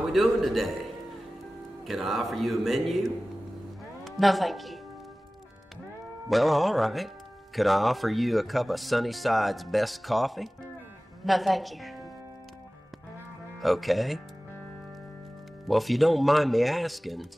How we doing today? Can I offer you a menu? No, thank you. Well, all right. Could I offer you a cup of Sunnyside's best coffee? No, thank you. Okay. Well, if you don't mind me asking,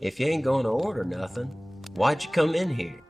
if you ain't going to order nothing, why'd you come in here?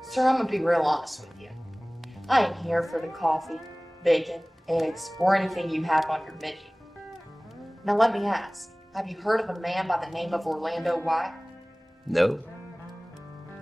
Sir, I'm gonna be real honest with you. I ain't here for the coffee, bacon, eggs, or anything you have on your menu. Now let me ask, have you heard of a man by the name of Orlando White? No.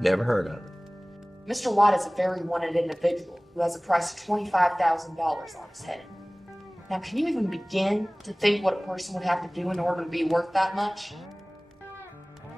Never heard of him. Mr. White is a very wanted individual who has a price of $25,000 on his head. Now, can you even begin to think what a person would have to do in order to be worth that much?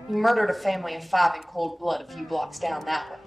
He murdered a family of five in cold blood a few blocks down that way.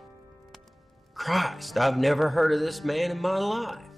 Christ, I've never heard of this man in my life.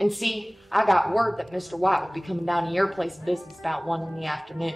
And see, I got word that Mr. White will be coming down to your place of business about one in the afternoon.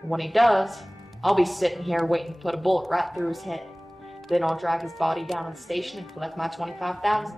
And when he does, I'll be sitting here waiting to put a bullet right through his head. Then I'll drag his body down to the station and collect my twenty-five thousand.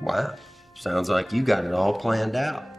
Wow. Sounds like you got it all planned out.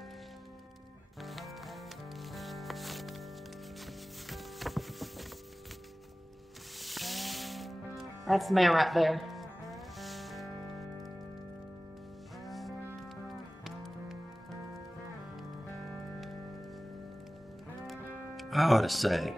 That's the man right there. I ought to say,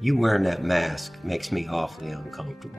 you wearing that mask makes me awfully uncomfortable.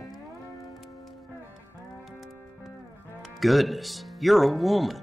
Goodness, you're a woman.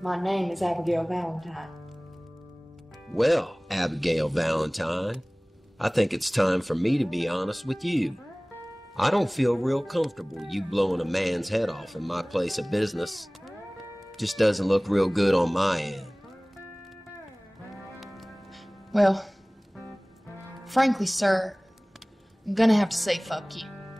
My name is Abigale Valentine. Well, Abigale Valentine, I think it's time for me to be honest with you. I don't feel real comfortable you blowing a man's head off in my place of business. Just doesn't look real good on my end. Well, frankly, sir, I'm gonna have to say fuck you.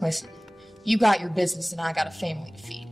Listen, you got your business and I got a family to feed.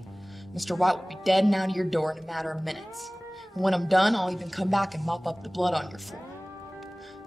Mr. White will be dead and out of your door in a matter of minutes. And when I'm done, I'll even come back and mop up the blood on your floor.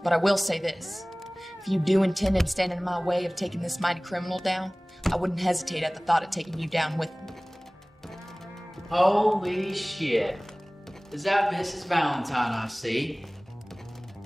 But I will say this if you do intend to standing in my way of taking this mighty criminal down, I wouldn't hesitate at the thought of taking you down with him. Holy shit. Is that Mrs. Valentine I see?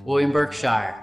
William Berkshire.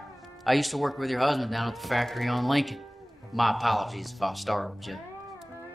I used to work with your husband down at the factory on Lincoln. My apologies if I startled you.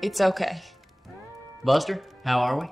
It's okay. Buster, how are we?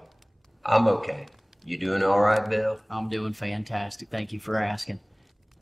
I'm okay. You doing all right, Bill? I'm doing fantastic. Thank you for asking.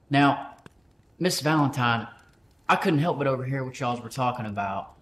Now, Miss Valentine, I couldn't help but overhear what y'all were talking about.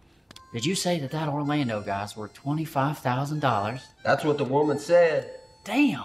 Did you say that that Orlando guy's worth $25,000? That's what the woman said. Damn!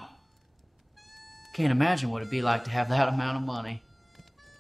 Can't imagine what it'd be like to have that amount of money.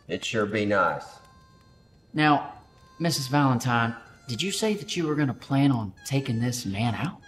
It'd sure be nice. Now, Mrs. Valentine, did you say that you were going to plan on taking this man out?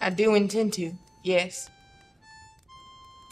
I do intend to, yes.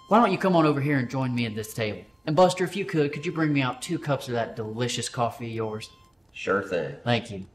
Why don't you come on over here and join me at this table? And Buster, if you could, could you bring me out two cups of that delicious coffee of yours? Sure thing. Thank you.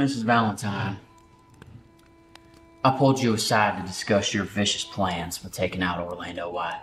Mrs. Valentine, I pulled you aside to discuss your vicious plans for taking out Orlando White.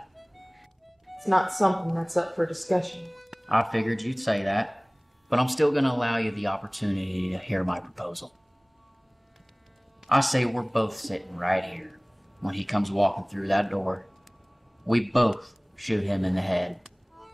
It's not something that's up for discussion. I figured you'd say that, but I'm still going to allow you the opportunity to hear my proposal. I say we're both sitting right here. When he comes walking through that door, we both shoot him in the head,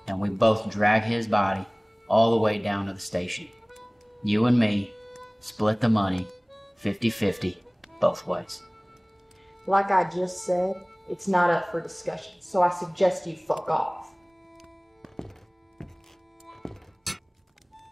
and we both drag his body all the way down to the station. You and me split the money 50 50 both ways. Like I just said, it's not up for discussion, so I suggest you fuck off.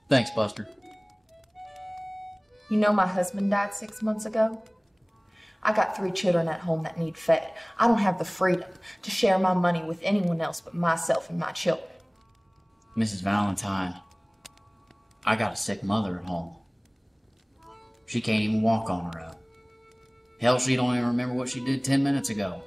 Thanks, Buster. You know my husband died six months ago? I got three children at home that need fed. I don't have the freedom to share my money with anyone else but myself and my children. Mrs. Valentine, I got a sick mother at home. She can't even walk on her own. Hell, she don't even remember what she did 10 minutes ago.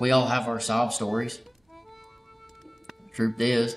We all have our sob stories. The truth is,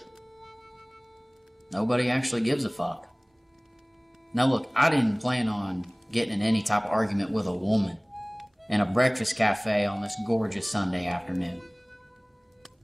nobody actually gives a fuck. Now, look, I didn't plan on getting in any type of argument with a woman in a breakfast cafe on this gorgeous Sunday afternoon.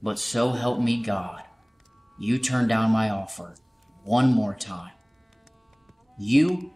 But so help me God, you turn down my offer one more time, you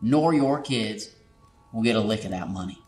nor your kids will get a lick of that money.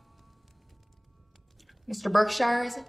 Mr. Berkshire, is it?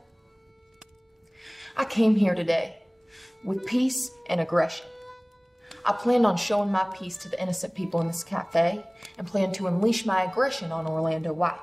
I came here today with peace and aggression. I planned on showing my peace to the innocent people in this cafe and planned to unleash my aggression on Orlando White.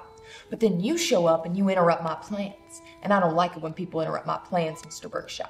But then you show up and you interrupt my plans. And I don't like it when people interrupt my plans, Mr. Berkshire.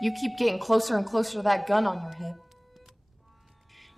You keep getting closer and closer to that gun on your hip.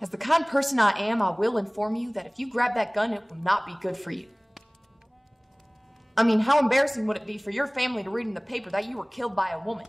As the kind person I am, I will inform you that if you grab that gun, it will not be good for you. I mean, how embarrassing would it be for your family to read in the paper that you were killed by a woman?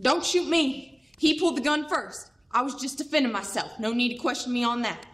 Don't shoot me. He pulled the gun first. I was just defending myself. No need to question me on that.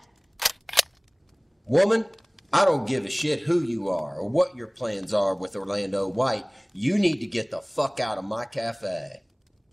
Woman, I don't give a shit who you are or what your plans are with Orlando White. You need to get the fuck out of my cafe.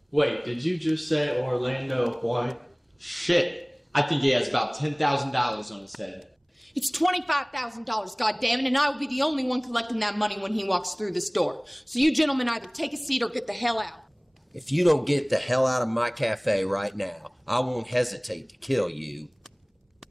Wait, did you just say Orlando White? Shit, I think he has about $10,000 on his head. It's $25,000, goddammit, and I will be the only one collecting that money when he walks through this door. So you gentlemen either take a seat or get the hell out. If you don't get the hell out of my cafe right now, I won't hesitate to kill you.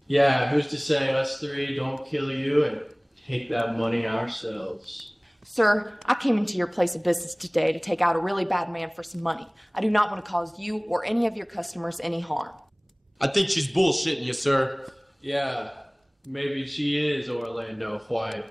Yeah, who's to say us three don't kill you and take that money ourselves? Sir, I came into your place of business today to take out a really bad man for some money. I do not want to cause you or any of your customers any harm. I think she's bullshitting you, sir. Yeah, maybe she is Orlando White.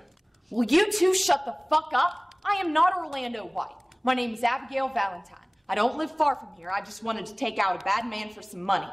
Will you two shut the fuck up? I am not Orlando White. My name is Abigale Valentine. I don't live far from here. I just wanted to take out a bad man for some money.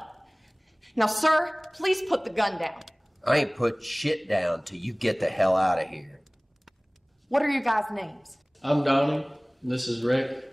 Now, sir, please put the gun down. I ain't put shit down till you get the hell out of here. What are your guys' names? I'm Donny, and this is Rick.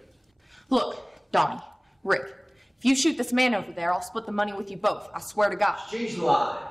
Look, Donny, Rick, if you shoot this man over there, I'll split the money with you both. I swear to God. She's lying.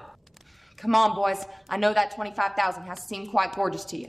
Come on, boys. I know that 25000 has seemed quite gorgeous to you.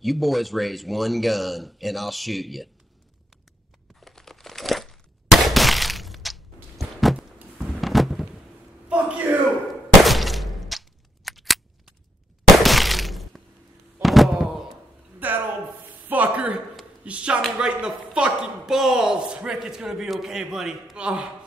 You boys raise one gun, and I'll shoot you. Fuck you! Oh, that old fucker. He shot me right in the fucking balls. Rick, it's gonna be okay, buddy. Oh,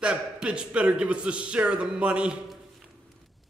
that bitch better give us a share of the money.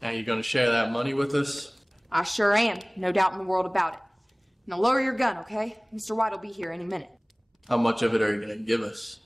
Now you gonna share that money with us? I sure am. No doubt in the world about it. Now lower your gun, okay? Mr. White will be here any minute. How much of it are you gonna give us?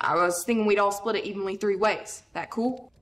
I was thinking we'd all split it evenly three ways. That cool?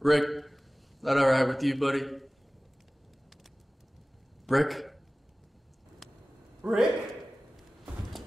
Rick, that alright with you, buddy? Rick? Rick?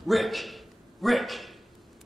Rick! Rick!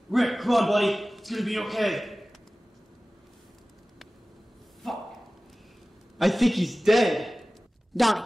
Rick, come on, buddy. It's gonna be okay. Fuck. I think he's dead. Donny,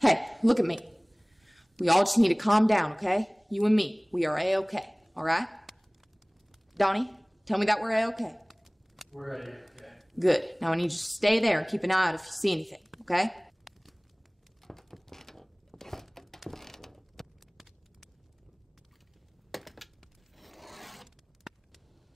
hey, look at me. We all just need to calm down, okay? You and me, we are a-okay, alright? Donny, tell me that we're a-okay. We're ready. Good. Now I need you to stay there and keep an eye out if you see anything, okay?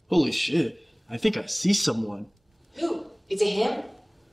Holy shit. I think I see someone. Who? Is it him?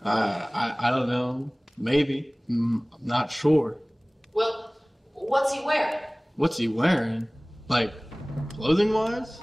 Uh, I, I don't know. Maybe. Mm, I'm not sure. Well, what's he wearing? What's he wearing? Like, clothing wise?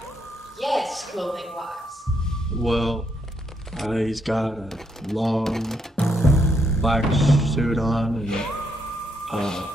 Yes, clothing wise. Well, uh, he's got a long black suit on and uh,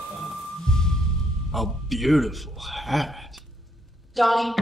a beautiful hat. Donny,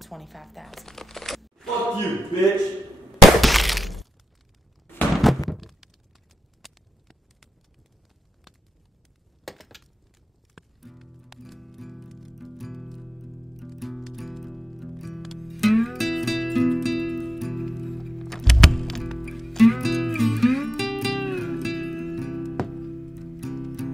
my 25,000. Fuck you, bitch.